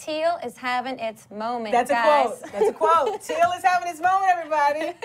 Teal is having its moment. That's guys. a quote. That's a quote. Teal is having its moment, everybody.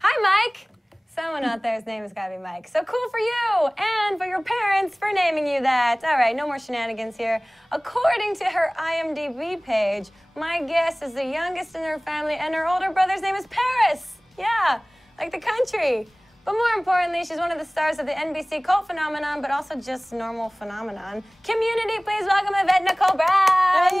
Hi, Mike. Someone out there's name has got to be Mike. So cool for you and for your parents for naming you that. All right, no more shenanigans here. According to her IMDb page, my guess is the youngest in her family, and her older brother's name is Paris. Yeah, like the country. But more importantly, she's one of the stars of the NBC cult phenomenon, but also just normal phenomenon. Community, please welcome Yvette Nicole Brown. Hey,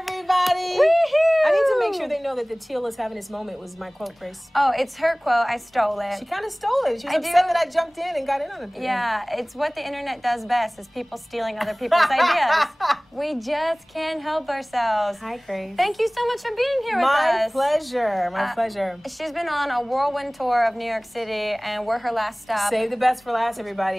everybody. Woohoo! I need to make sure they know that the Teal is having its moment was my quote, Grace. Oh, it's her quote. I stole it. She kind of stole it. She was I upset do. that I jumped in and got in on it. Yeah, it's what the internet does best is people stealing other people's ideas. We just can't help ourselves. Hi, Grace. Thank you so much for being here with us. My us. pleasure. My Uh, pleasure. She's been on a whirlwind tour of New York City, and we're her last stop. Save the best for last, everybody.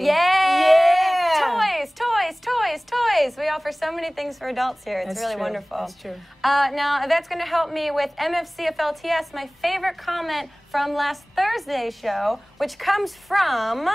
Yay! Yeah. Toys, toys, toys, toys. We offer so many things for adults here. It's That's really true. wonderful. That's true. Uh, now, that's going to help me with MFCFLTS, my favorite comment from last Thursday's show, which comes from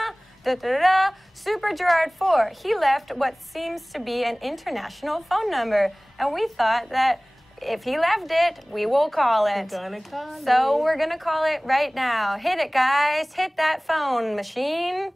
da, da, da, da, Super Gerard 4. He left what seems to be an international phone number, and we thought that if he left it, we will call it. Gonna call So you. we're gonna call it right now. Hit it, guys. Hit that phone machine.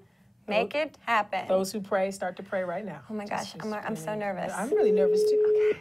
Make it happen. Those who pray start to pray right now. Oh my gosh, I'm- I'm so nervous. I'm really nervous too. Okay.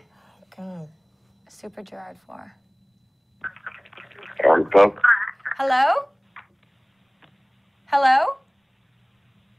God. Super Gerard 4. Pronto? Hello? Hello?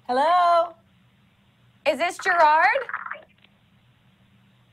Hello. Is this Gerard?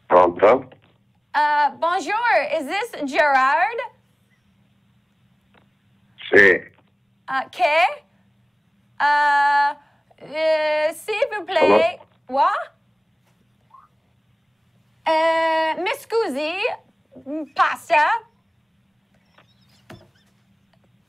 Pronto? Uh, bonjour. Is this Gerard? Sì. Uh, que? Uh, uh, s'il vous plaît. What? Uh, mi scusi, pasta.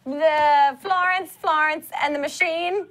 The Florence, Florence, and the machine.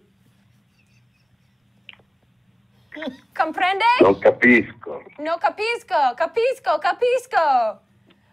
Comprende? Non capisco. No capisco, capisco, capisco.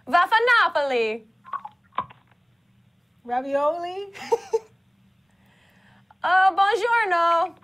Va Napoli. Ravioli. Oh, buongiorno.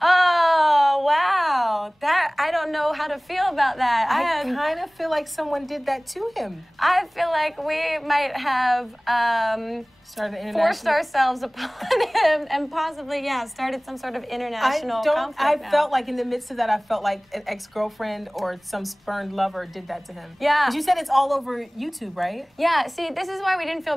Oh, wow. That I don't know how to feel about that. I I kind of feel like someone did that to him. I feel like we might have um, Started forced ourselves upon him and possibly, yeah, started some sort of I international don't. conflict. I now. felt like in the midst of that, I felt like an ex-girlfriend or some spurned lover did that to him. Yeah. you said it's all over YouTube, right? Yeah, see, this is why we didn't feel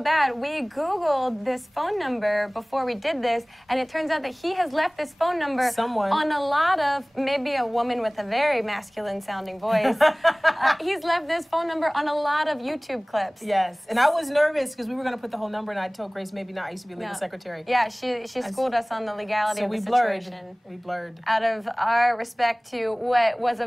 bad. We Googled this phone number before we did this, and it turns out that he has left this phone number Someone. on a lot of maybe a woman with a very masculine sounding voice. uh, he's left this phone number on a lot of YouTube clips. Yes. And I was nervous because we were gonna put the whole number, and I told Grace maybe not. I used to be a legal No. secretary. Yeah, she she schooled us on the legality So of we the blurred. situation. We blurred. Out of our respect to what was a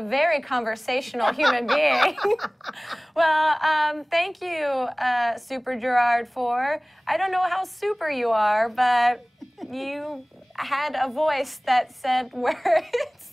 very conversational human being. well, um, thank you, uh, Super Gerard, for I don't know how super you are, but you had a voice that said words.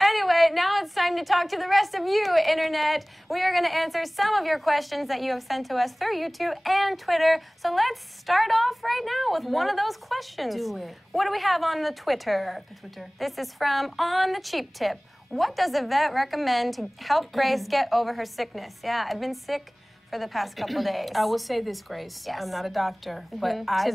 anyway, now it's time to talk to the rest of you, Internet. We are going to answer some of your questions that you have sent to us through YouTube and Twitter. So let's start off right now with one of those questions. do it. What do we have on the Twitter? The Twitter. This is from On the Cheap Tip. What does a vet recommend to help Grace get over her sickness? Yeah, I've been sick for the past couple days. I will say this, Grace. Yes. I'm not a doctor, mm-hmm. but I She's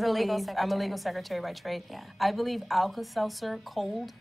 believe I'm a legal secretary by trade. Yeah. I believe Alka-Seltzer Cold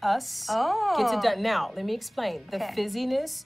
Plus Oh. gets it oh. done. Now, let me explain. The Okay. fizziness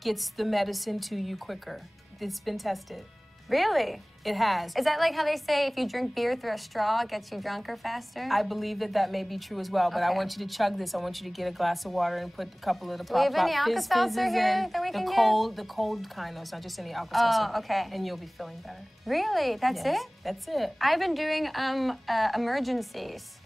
gets the medicine to you quicker. It's been tested. Really? It has. Is that like how they say if you drink beer through a straw, it gets you drunker faster? I believe that that may be true as well, but I want you to chug this. I want you to get a glass of water and put a couple of the pop pop fizz Alka-Seltzer fizzes here in. that we can the get? cold, the cold kind. though. It's not just any Alka-Seltzer. Oh, okay. And you'll be feeling better. really? That's Yes, it? That's it. I've been doing um, uh, emergencies.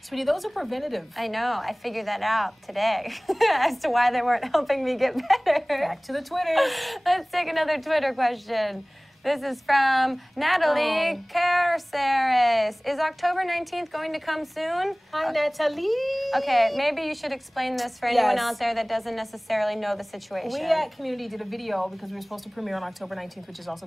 Sweetie, those are preventative. I know. I figured that out today as to why they weren't helping me get better. Back to the Twitter. Let's take another Twitter question. This is from Natalie Oh. Carceres. Is October 19th going to come soon? Hi, Natalie. Okay, maybe you should explain this for anyone Yes. out there that doesn't necessarily know the situation. We at Community did a video because we were supposed to premiere on October 19th, which is also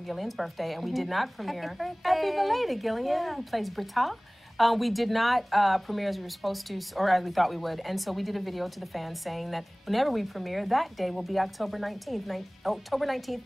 Gillian's birthday, and we did not premiere. Happy, birthday. Happy belated, Gillian, Yeah. who plays Britta. Uh, we did not uh, premiere as we were supposed to, or as we thought we would, and so we did a video to the fans saying that whenever we premiere, that day will be October 19th. Nin- October 19th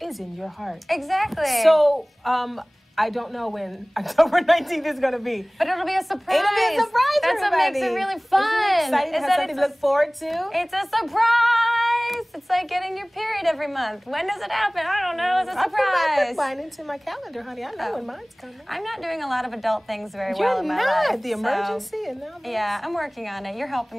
is in your heart. exactly. So um, I don't know when October 19th is going to be. but it'll be a surprise. It'll be a surprise. That's what makes it everybody. really Isn't fun. it exciting to is have that something to look forward to. it's a surprise. It's like getting your period every month. When does it happen? I don't know. It's a my, I put surprise. mine into my calendar, honey. I know Oh. when mine's coming. I'm not doing a lot of adult things very You're well in my not life. the so- emergency, and now this. Yeah, I'm working on it. You're helping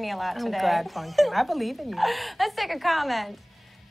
me a lot today. I'm glad, Pumpkin. I believe in you. Let's take a comment.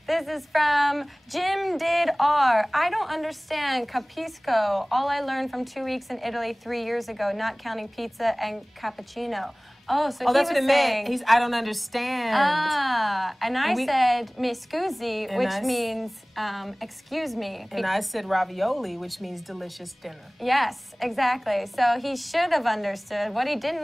This is from Jim Did R. I don't understand capisco. All I learned from two weeks in Italy three years ago, not counting pizza and cappuccino. Oh, so Oh, that's what it saying. meant. He's. I don't understand. ah, and I We- said mi scusi, which I means um, excuse me. and I said ravioli, which means delicious dinner. Yes, exactly. So he should have understood. What he didn't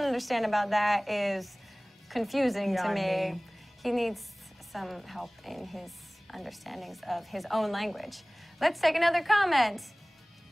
understand about that is confusing to me. He needs some help in his understandings of his own language. Let's take another comment.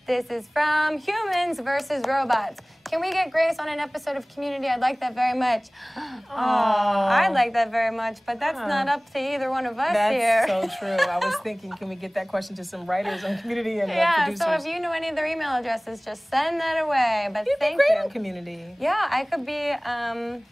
This is from Humans versus Robots. Can we get Grace on an episode of Community? I'd like that very much. Oh, I'd like that very much, but that's not up to either one of us That's here. That's so true. I was thinking, can we get that question to some writers on Community and yeah, producers? so if you know any of their email addresses, just send that away. But You'd be thank great you. on Community. Yeah, I could be. Um,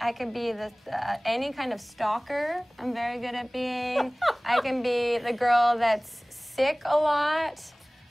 I could be the uh, any kind of stalker. I'm very good at being. I can be the girl that's sick a lot.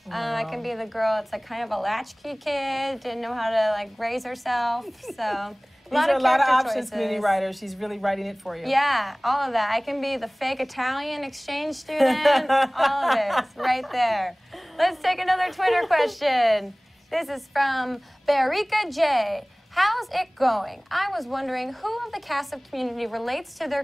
Um, I can be the girl that's like kind of a latchkey kid, didn't know how to like raise herself. So a These lot are of a lot of options. Community writer. She's really writing it for you. Yeah, all of that. I can be the fake Italian exchange student. all of it. It's right there. Let's take another Twitter question. This is from Barika J. How's it going? I was wondering who of the cast of Community relates to their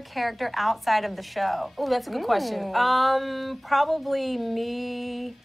character outside of the show. Oh, that's a good question. Um, probably me.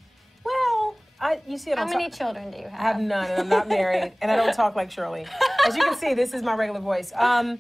Well, I you see it How many children do you have? I have? have none, and I'm not married, and I don't talk like Shirley. As you can see, this is my regular voice. Um,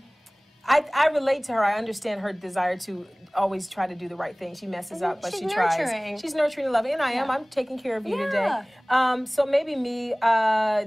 I, I relate to her. I understand her desire to always try to do the right thing. She messes up, but She's she tries. nurturing. She's nurturing and loving, and I am. Yeah. I'm taking care of you Yeah. today. Um, so maybe me. Uh,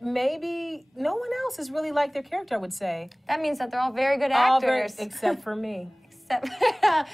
maybe no one else is really like their character. I would say. That means that they're all very good All very- actors. except for me. Except,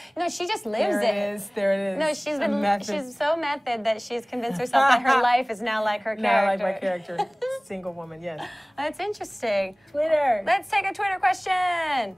no, she just lives There it is. There it is. No, she's been method. she's so method that she's convinced herself that her life is now like her now character. like my character, single woman. Yes. That's interesting. Twitter. Let's take a Twitter question.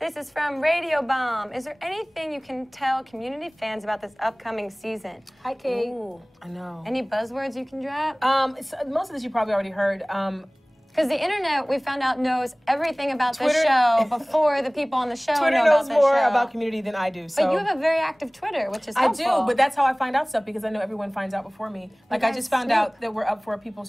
This is from Radio Bomb. Is there anything you can tell community fans about this upcoming season? Hi, Kate. Ooh. I know. Any buzzwords you can drop? Um, it's, most of this you probably already heard. Um, Because the internet, we found out, knows everything about the Twitter- show before the people on the show Twitter know knows about more show. about community than I do. So But you have a very active Twitter, which is I helpful. do, but that's how I find out stuff because I know everyone finds out before me. Like I just found sweep. out that we're up for a People's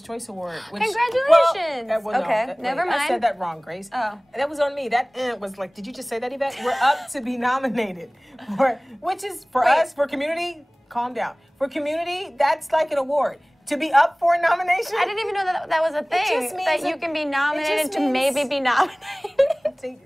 Choice Award. Which, Congratulations! Well, uh, well, no, Okay, that- never wait, I said that wrong, Grace. Oh. that was on me. That was like, did you just say that, Yvette? We're up to be nominated for, which is for Wait. us for community. Calm down. For community, that's like an award. To be up for a nomination. I didn't even know that that was a thing. just means that you can be nominated to maybe be nominated. I think,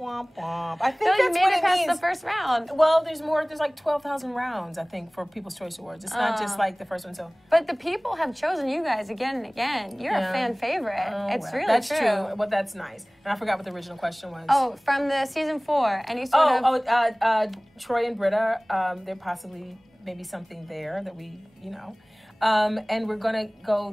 womp womp. I think no, you made what it past means. the first round. Well, there's more. There's like twelve thousand rounds, I think, for People's Choice Awards. It's not just Oh. like the first one. So But the people have chosen you guys again and again. You're Yeah. a fan favorite. Oh, it's well, really that's true. true. Well, that's nice. And I forgot what the original question was. Oh, from the season four. Any sort oh, of oh uh, uh, Troy and Britta. Um, there possibly maybe something there that we, you know. Um, and we're gonna go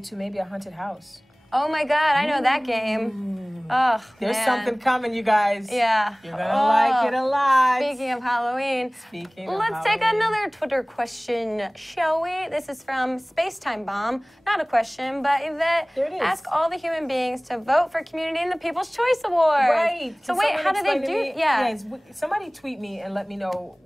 to maybe a haunted house. Oh my god, I know that game. Oh, There's man. something coming, you guys. Yeah. You're gonna Oh, like it a lot. Speaking of Halloween, Speaking of let's take another Twitter question, shall we? This is from Spacetime Bomb. Not a question, but Yvette, There it is. ask all the human beings to vote for Community in the People's Choice Award. Right. So Can wait, how do they do? me- Yeah. Yes. Somebody tweet me and let me know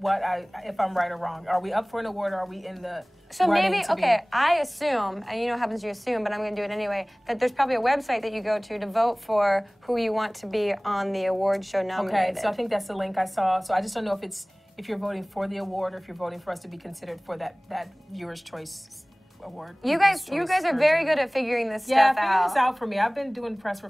what I if I'm right or wrong. Are we up for an award? or Are we in the So maybe to be- okay. I assume, and you know what happens. You assume, but I'm going to do it anyway. That there's probably a website that you go to to vote for who you want to be on the award show nominated. Okay, so I think that's the link I saw. So I just don't know if it's if you're voting for the award or if you're voting for us to be considered for that that viewer's choice award. You guys, you guys are very good at figuring this Yeah, stuff figure out. this out for me. I've been doing press for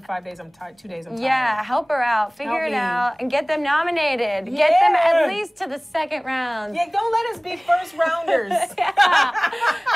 five days. I'm tired. Two days. I'm tired. Yeah, help her out, figure Help it me. out, and get them nominated. Get them at least to the second round. Yeah, don't let us be first rounders. Yeah.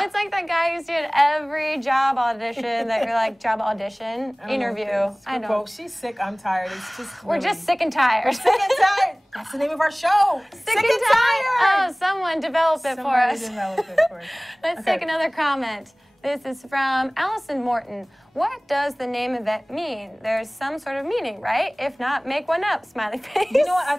it's like that guy who's doing every job audition that you're like job audition I don't know interview. I know. both- She's sick. I'm tired. It's just. We're really- just sick and tired. We're sick and tired. That's the name of our show. Sick, and tired. Oh, someone develop it for Somebody us. develop it for us. Let's Okay. take another comment. This is from Allison Morton. What does the name Yvette mean? There's some sort of meaning, right? If not, make one up. Smiley face. You know what? I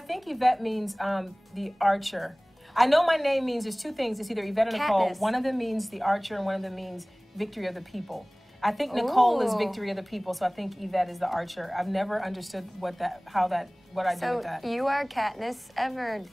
think Yvette means um, the archer. I know my name means there's two things. It's either Yvette or Nicole. Katniss. One of them means the archer, and one of them means victory of the people. I think Nicole is victory of the people, so I think Yvette is the archer. I've never understood what that, how that, what I do with that. you are Katniss Everd.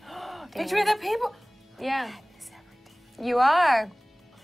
victory of the people. Yeah, you are.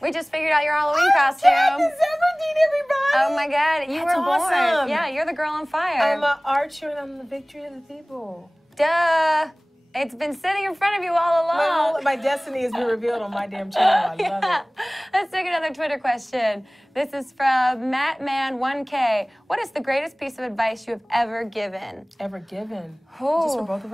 We just figured out your Halloween I'm costume. Katniss Everdeen, everybody. Oh my God, you That's were born. awesome. Yeah, you're the girl on fire. I'm an archer, and I'm the victory of the people. Duh. It's been sitting in front of you all My, along. whole, my destiny has been revealed on my damn channel. I love it. Let's take another Twitter question. This is from Mattman1K. What is the greatest piece of advice you have ever given? Ever given? Ooh. Just for both of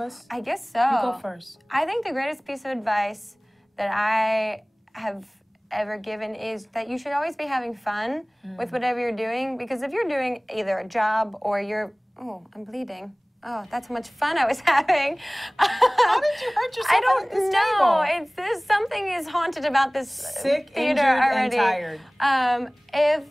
us? I guess so. You go first. I think the greatest piece of advice that I have ever given is that you should always be having fun Mm. with whatever you're doing because if you're doing either a job or you're oh, I'm bleeding. Oh, that's how much fun I was having. How did you hurt yourself I don't know. table? It's this something is haunted about this Sick, theater injured, and already. tired. Um, if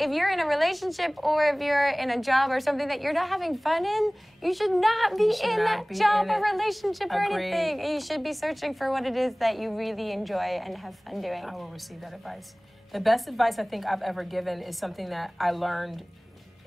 if you're in a relationship or if you're in a job or something that you're not having fun in, you should not be should in not that be job in or relationship or Agreed. anything. You should be searching for what it is that you really enjoy and have fun doing. I will receive that advice. The best advice I think I've ever given is something that I learned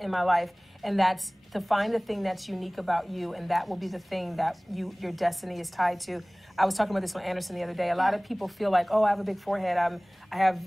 in my life, and that's to find the thing that's unique about you, and that will be the thing that you your destiny is tied to. I was talking about this with Anderson the other day. A lot of people feel like, oh, I have a big forehead, I'm, I have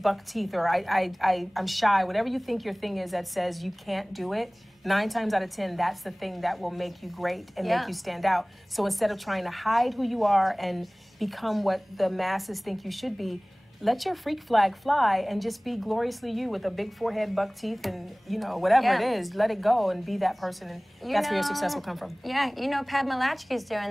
buck teeth, or I, I, I, I'm shy. Whatever you think your thing is that says you can't do it, nine times out of ten, that's the thing that will make you great and Yeah. make you stand out. So instead of trying to hide who you are and become what the masses think you should be, let your freak flag fly and just be gloriously you with a big forehead, buck teeth, and you know whatever Yeah. it is. Let it go and be that person, and You that's where your success will come from. Yeah, you know Padma Lakshmi's doing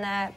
that.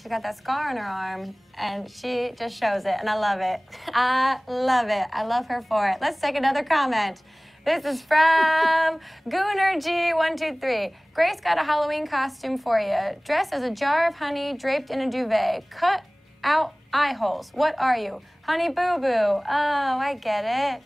She got that scar on her arm, and she just shows it, and I love it. I love it. I love her for it. Let's take another comment. This is from Gooner G123. Grace got a Halloween costume for you. Dressed as a jar of honey draped in a duvet. Cut out eye holes. What are you? Honey Boo Boo. Oh, I get it.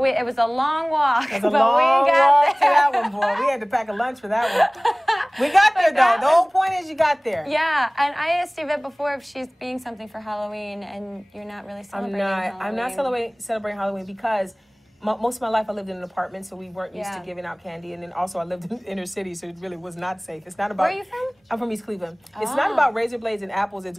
We, it was a long walk, It's but a long we got walk there. to that one, boy. We had to pack a lunch for that one. We got there though. The whole point is you got there. Yeah, and I asked Yvette before if she's being something for Halloween, and you're not really celebrating I'm not. Halloween. I'm not celebrating celebrating Halloween because most of my life I lived in an apartment, so we weren't used Yeah. to giving out candy. And then also I lived in inner city, so it really was not safe. It's not about. Where are you from? I'm from East Cleveland. It's not Ah. about razor blades and apples. It's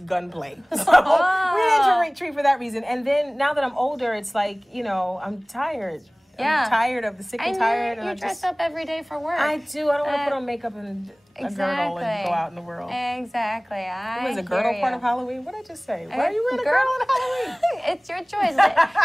gunplay. So we didn't treat, treat for that reason. And then now that I'm older, it's like you know I'm tired. Yeah. I'm tired of the sick and know tired. and you I dress just, up every day for work. I do. I don't want to Uh, put on makeup and a exactly. girdle and go out in the world. Exactly. I Was a girdle part of Halloween? What did I just say? Why Uh, are you wearing a girl- girdle on Halloween? it's your choice.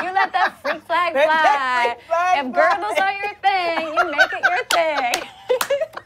you let that freak flag fly. that freak flag if fly. girdles are your thing, you make it your thing.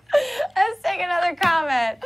Let's take another comment.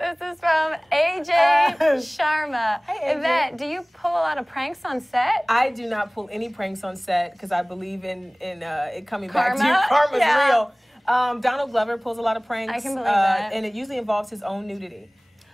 This is from AJ Sharma. Hey, AJ. Yvette, do you pull a lot of pranks on set? I do not pull any pranks on set because I believe in in uh, it coming back to you. Karma? Karma's Yeah. real. Um, Donald Glover pulls a lot of pranks. I can believe uh, that. and it usually involves his own nudity.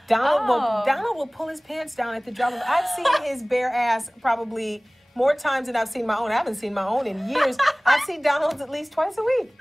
Donald Oh. will Donald will pull his pants down at the drop of. I've seen his bare ass probably more times than I've seen my own. I haven't seen my own in years. I see Donald's at least twice a week.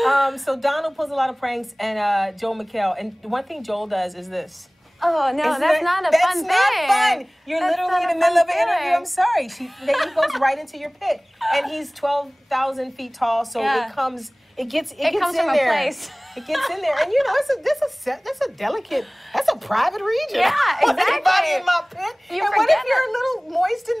Um, so Donald pulls a lot of pranks, and uh, Joel McHale. And one thing Joel does is this. Oh no, Isn't that's it- not a that's fun not thing. fun. You're That's literally in the middle of an interview. I'm sorry. She, he goes right into your pit, and he's twelve thousand feet tall, so Yeah. it comes. It gets. It, It gets comes in from a there. place. It gets in there, and you know, it's a this a. That's a delicate. That's a private region. Yeah, Put Anybody exactly. in my pit. You and what if you're a little moist in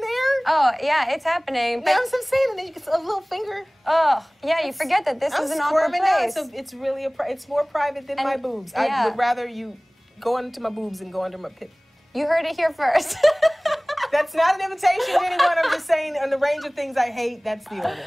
there? Oh yeah, it's happening. You know But what I'm saying? And then you get a little finger. oh yeah, you forget that this I'm is an awkward squirming out. place. So it's really a. It's more private than And- my boobs. yeah. I would rather you go into my boobs and go under my pit. You heard it here first. That's that's not an invitation to anyone. I'm just saying, on the range of things I hate, that's the order.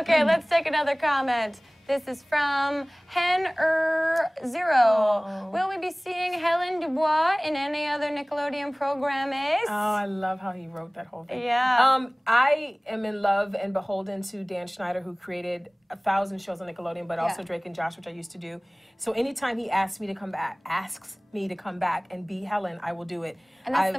Okay, let's take another comment. This is from Hen Er Zero. Will we be seeing Helen Dubois in any other Nickelodeon programmes? Oh, I love how he wrote that whole thing. Yeah. Um, I am in love and beholden to Dan Schneider, who created a thousand shows on Nickelodeon, but also Yeah. Drake and Josh, which I used to do. So anytime he asks me to come back, asks me to come back and be Helen, I will do it. and that's I- the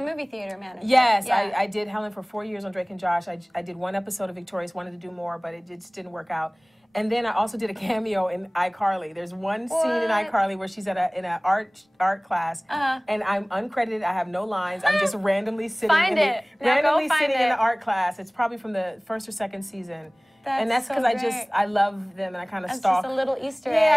movie theater manager. Yes, Yeah. I, I did Helen for four years on Drake and Josh. I, I did one episode of Victorious, wanted to do more, but it just didn't work out. And then I also did a cameo in iCarly. There's one scene in iCarly where she's at a in an art art class, Uh-huh. and I'm uncredited. I have no lines. I'm just randomly sitting. Find in it. The, randomly sitting in the art class. It's probably from the first or second season. That's and that's so because I just. I love them and I kind of stalk. just a little Easter yeah,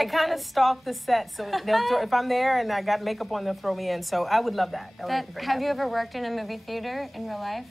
I kind of stalk the set. So they'll throw, if I'm there and I got makeup on, they'll throw me in. So I would love that. that That, make me very have happy. you ever worked in a movie theater in real life?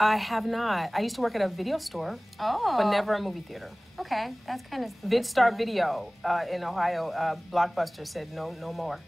I have not. I used to work at a video store, Oh. but never a movie theater. Okay, that's kind of. VidStar Video uh, in Ohio, uh, Blockbuster said no, no more.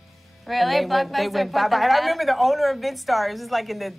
Really? And they went, Blockbuster they went bye bye. And I remember the owner of VidStar. It was just like in the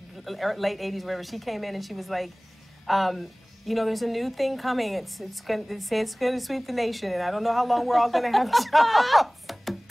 late '80s, wherever she came in and she was like, um, "You know, there's a new thing coming. It's it's going to say it's going to sweep the nation, and I don't know how long we're all going to have jobs."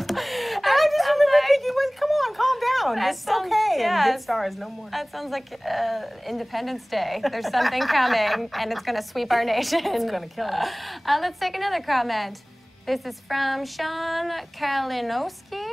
I just remember thinking, well, "Come on, calm down. It's sounds- okay." yeah, And VidStar is no more. That sounds like uh, Independence Day. There's something coming, and it's going to sweep our nation. It's going to kill us. Uh, let's take another comment. This is from Sean Kalinowski.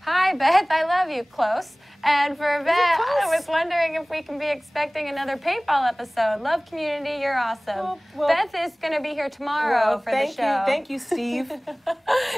Hi, Beth. I love you. Close. And for Beth, I was wondering if we can be expecting another paintball episode. Love community. You're awesome. Well, well- Beth is going to be here tomorrow Well, for thank the show. you, thank you, Steve. Name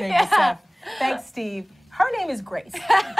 Yeah. Seth. Thanks, Steve. Her name is Grace.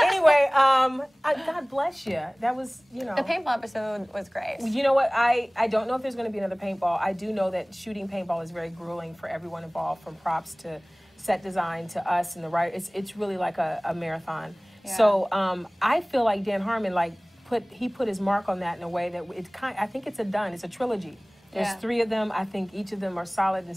anyway, um, I, God bless you. That was, you know. The paintball episode was great. You know what? I, I don't know if there's going to be another paintball. I do know that shooting paintball is very grueling for everyone involved, from props to set design to us and the right. It's it's really like a, a marathon. So um, I feel like Dan Harmon like put he put his mark on that in a way that it kind. I think it's a done. It's a trilogy. There's Yeah. three of them. I think each of them are solid and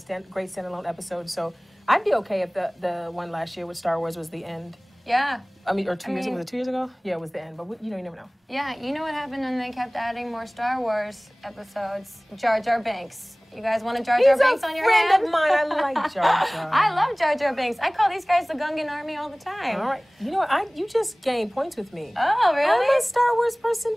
stand, great standalone episodes. So I'd be okay if the the one last year with Star Wars was the end. Yeah. I mean, or two years ago. mean- Was it two years ago? Yeah, it was the end. But we, you know, you never know. Yeah, you know what happened when they kept adding more Star Wars episodes? Jar Jar Binks. You guys want a Jar Jar He's Binks a on your friend hand? of mine. I like Jar Jar. I love Jar Jar Binks. I call these guys the Gungan Army all the time. All right. You know what? I you just gained points with me. Oh, really? I'm a Star Wars person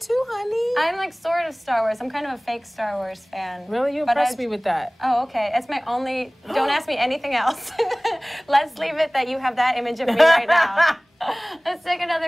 too, honey. I'm like sort of Star Wars. I'm kind of a fake Star Wars fan. really, you impressed I- me with that. Oh, okay. That's my only. Don't ask me anything else. Let's leave it that you have that image of me right now.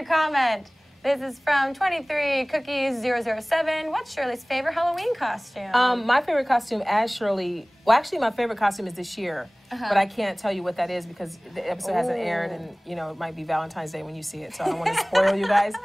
Let's take another comment. This is from 23 Cookies 007. What's Shirley's favorite Halloween costume? Um, my favorite costume, as Shirley. Well, actually, my favorite costume is this year, Uh-huh. but I can't tell you what that is because the episode hasn't aired, and you know it might be Valentine's Day when you see it, so I don't want to spoil you guys.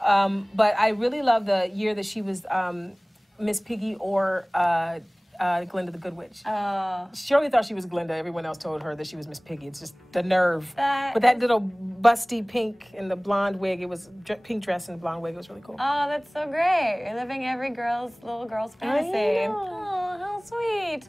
Um, but I really love the year that she was um, Miss Piggy or uh, uh, Glinda the Good Witch. Oh. Shirley thought she was Glinda. Everyone else told her that she was Miss Piggy. It's just the nerve. That but that little busty pink and the blonde wig, it was pink dress and blonde wig. It was really cool. Oh, that's so great. You're living every girl's little girl's fantasy. know. Oh, how sweet.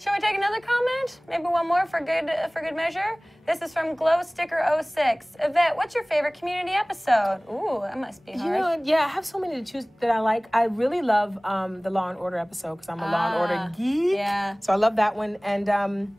Shall we take another comment? Maybe one more for good for good measure. This is from Glow Sticker 06. Yvette, what's your favorite community episode? Ooh, that must be You know, yeah, I have so many to choose that I like. I really love um, the Law and Order episode because I'm a Law and Ah, Order geek. yeah. So I love that one. And um,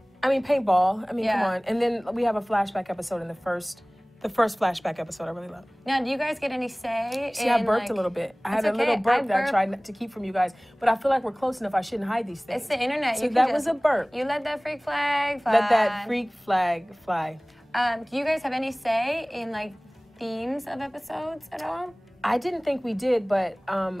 I mean, paintball. I mean, come on. And then we have a flashback episode in the first, the first flashback episode. I really love. now, do you guys get any say? See, I in, burped like- a little bit. I had a little burp I that I tried to keep from you guys, but I feel like we're close enough. I shouldn't hide these things. It's the internet. So you that just- was a burp. You let that freak flag fly. Let that freak flag fly. Um, do you guys have any say in like themes of episodes at all? I didn't think we did, but um,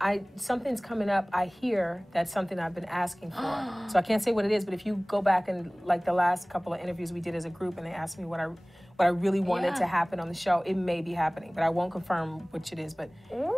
I something's coming up. I hear that's something I've been asking for. so I can't say what it is, but if you go back and like the last couple of interviews we did as a group, and they asked me what I what I really wanted Yeah. to happen on the show, it may be happening, but I won't confirm which it is. But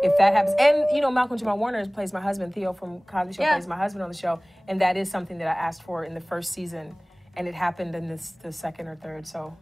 if that happens, and you know, Malcolm Jamal Warner plays my husband. Theo from Cosby Show Yeah. plays my husband on the show, and that is something that I asked for in the first season, and it happened in this the second or third. So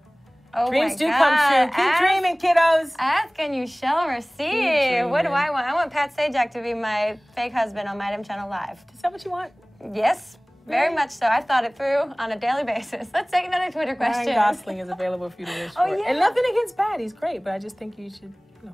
Oh dreams do God. come true. Keep Ask- dreaming, kiddos. Ask and you shall receive. What do. I want? I want Pat Sajak to be my fake husband on My Damn Channel Live. Is that what you want? Yes, very much so. I've thought it through on a daily basis. Let's take another Twitter question. Ryan Gosling is available for you to wish Oh, for. yeah. And nothing against bad, he's great, but I just think you should, you know.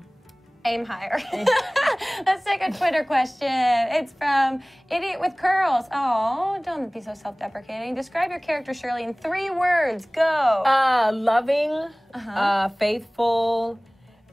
Aim higher. Let's take a Twitter question. It's from Idiot with Curls. Oh, don't be so self deprecating. Describe your character, Shirley, in three words. Go. Uh, loving, Uh-huh. uh, faithful,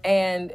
and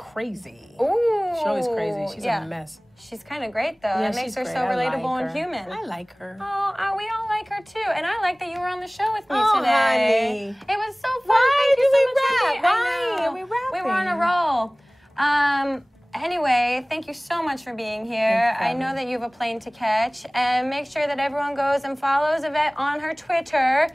crazy. Ooh. She's always crazy. She's yeah. a mess. She's kind of great, though. Yeah, it makes her great. so I like relatable and human. I like her. Oh, uh, we all like her too, and I like that you were on the show with me Oh, today. honey. It was so fun. Why Thank you so we much rap? Why we We were on a roll. Um. Anyway, thank you so much for being here. I know that you have a plane to catch, and make sure that everyone goes and follows Yvette on her Twitter,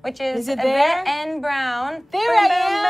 which is, Is Yvette there? N Brown. There Boom, I boom,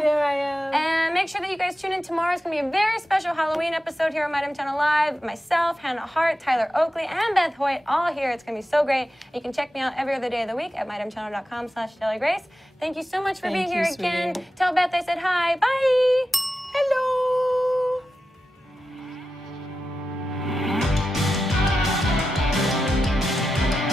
There I am. And make sure that you guys tune in tomorrow. It's going to be a very special Halloween episode here on Channel Live. Myself, Hannah Hart, Tyler Oakley, and Beth Hoyt all here. It's going to be so great. You can check me out every other day of the week at mydamnchannel.com slash Grace. Thank you so much for Thank being you, here again. Tell Beth I said hi. Bye.